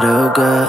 Creo que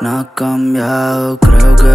no ha cambiado, creo que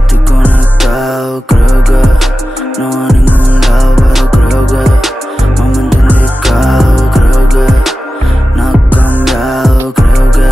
estoy conectado, creo que no va a ningún lado, pero creo que momento indicado, creo que no ha cambiado, creo que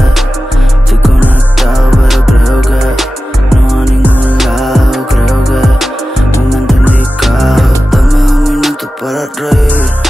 estoy conectado, pero creo que no va a ningún lado, creo que momento indicado. Dame un minuto para reír,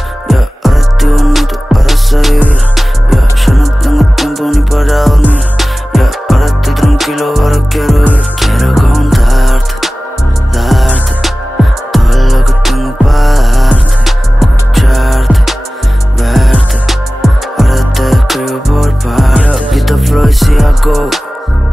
hago,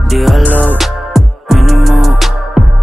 dígalo, mínimo,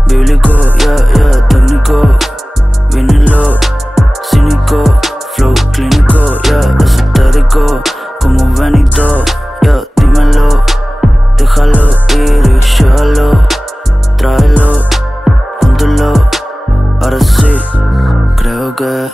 bíblico, yeah, yeah, técnico, vinilo, cínico, flow clínico, yeah, esotérico, como Benito, yeah, dímelo, déjalo ir y llévalo, tráelo, póntelo, ahora sí, creo que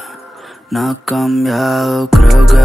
no ha cambiado, creo que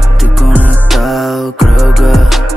estoy conectado, creo que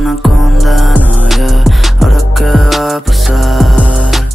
una condena, yeah, ahora qué va a pasar,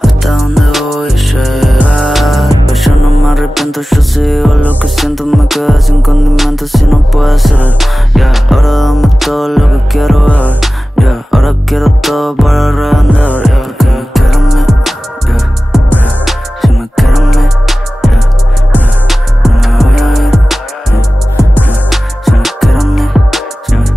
hasta dónde voy a llegar, Pero yo no me arrepiento, yo sigo lo que siento, me quedé sin condimentos si no puede ser, yeah, ahora dame todo lo que quiero ver,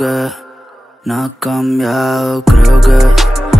que no ha cambiado, creo que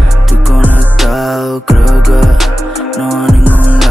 estoy conectado, creo que no va a ningún lado,